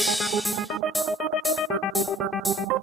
Thank you.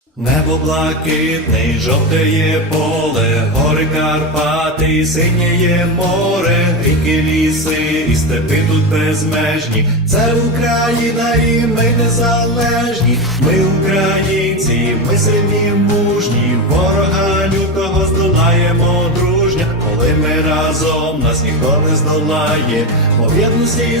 Небо блакитне, жовтеє поле, гори Карпати, синєє море, ріки, ліси і степи тут безмежні. Це Україна, і ми незалежні. Ми українці, ми сильні, мужні, ворога лютого здолаємо дружня. Коли ми разом нас ніхто не здолає, в єдності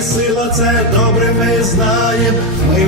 сила це добре ми знаємо. Ми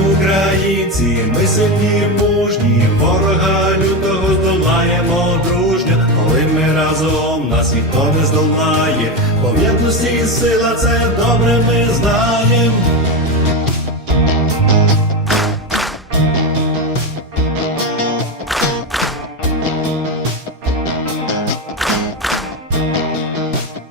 українці, ми сильні, мужні, ворога лютого здолаємо дружня. Коли ми разом нас ніхто не здолає, бо єдності сила це добре ми знаємо.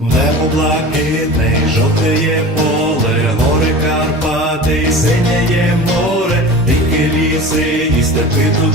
Небо блакитне, жовтеє поле,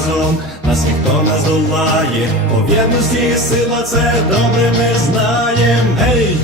разом нас ніхто не здолає. По сила це добре ми знаємо. Гей!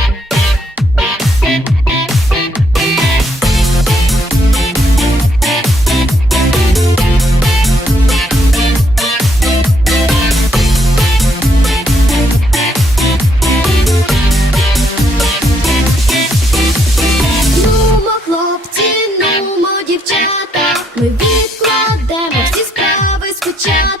дівчата, ми відкладемо всі справи спочатку.